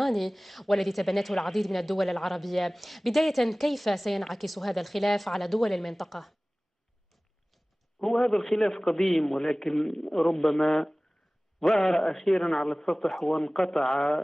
الإيراني والذي تبنته العديد من الدول العربية بداية كيف سينعكس هذا الخلاف على دول المنطقة؟ هو هذا الخلاف قديم ولكن ربما ظهر أخيرا على السطح وانقطع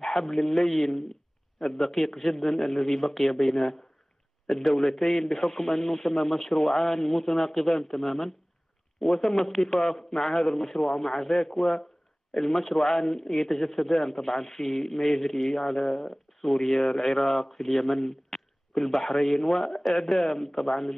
الحبل اللين الدقيق جدا الذي بقي بين الدولتين بحكم أنه ثم مشروعان متناقضان تماما وثم اصطفاف مع هذا المشروع ومع ذاك المشروعان يتجسدان طبعا في ما يجري على سوريا العراق في اليمن في البحرين وإعدام طبعا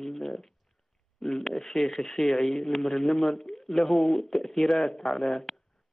الشيخ الشيعي نمر النمر له تأثيرات على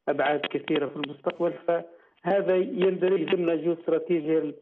أبعاد كثيرة في المستقبل. فهذا يندرج ضمن جيوستراتيجيا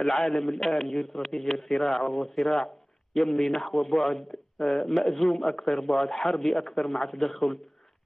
العالم الآن جيوستراتيجيا الصراع وهو صراع يمضي نحو بعد آه، مأزوم أكثر بعد حربي أكثر مع تدخل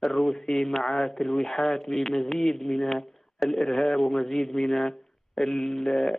الروسي مع تلويحات بمزيد من الإرهاب ومزيد من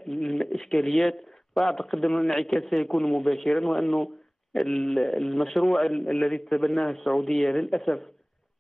الإشكاليات. فاعتقد أن الانعكاس سيكون مباشرا وانه المشروع الذي تبناه السعودية للأسف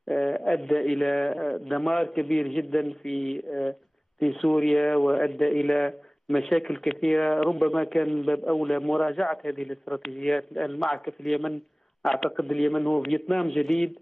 آه، أدى إلى دمار كبير جدا في آه، في سوريا وأدى إلى مشاكل كثيرة. ربما كان باب أولى مراجعة هذه الاستراتيجيات الآن المعركه في اليمن. أعتقد اليمن هو فيتنام جديد.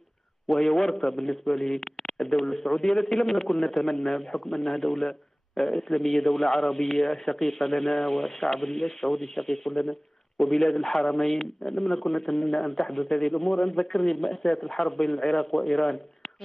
وهي ورطة بالنسبة للدولة السعودية التي لم نكن نتمنى بحكم أنها دولة آه، إسلامية دولة عربية شقيقة لنا والشعب السعودي شقيق لنا وبلاد الحرمين لم نكن نتمنى أن تحدث هذه الأمور. أن ذكرني بمأساة الحرب بين العراق وإيران.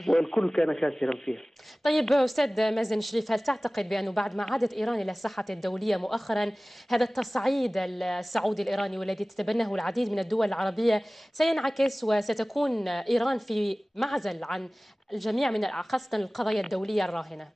والكل كان خاسرا فيها. طيب أستاذ مازن شريف هل تعتقد بأنه بعد ما عادت إيران إلى الساحة الدولية مؤخرا هذا التصعيد السعودي الإيراني والذي تتبناه العديد من الدول العربية سينعكس وستكون إيران في معزل عن الجميع من خاصة القضايا الدولية الراهنة؟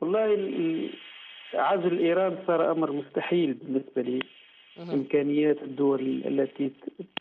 والله عزل إيران صار أمر مستحيل بالنسبة لي. إمكانيات الدول التي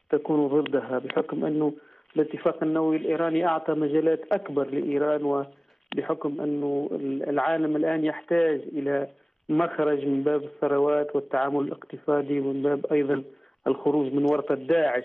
تكون ضدها بحكم أنه الاتفاق النووي الإيراني أعطى مجالات أكبر لإيران وبحكم أنه العالم الآن يحتاج إلى مخرج من باب الثروات والتعامل الاقتصادي ومن باب أيضا الخروج من ورطة داعش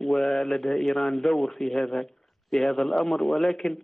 ولدى إيران دور في هذا في هذا الأمر. ولكن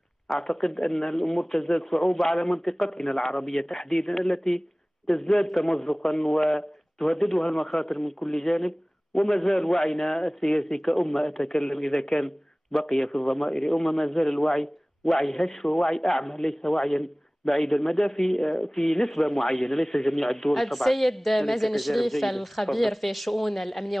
أعتقد أن الأمور تزداد صعوبة على منطقتنا العربية تحديدا التي تزداد تمزقا وتهددها المخاطر من كل جانب. وما زال وعينا السياسي كأمة أتكلم إذا كان بقي في الضمائر. أمة ما زال الوعي وعي هش ووعي أعمى ليس وعيا بعيد المدى في في نسبة معينة ليس جميع الدول طبعا السيد مازن الشريف الخبير في الشؤون الأمنية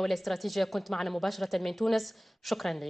والاستراتيجية كنت معنا مباشرة من تونس. شكرا لك.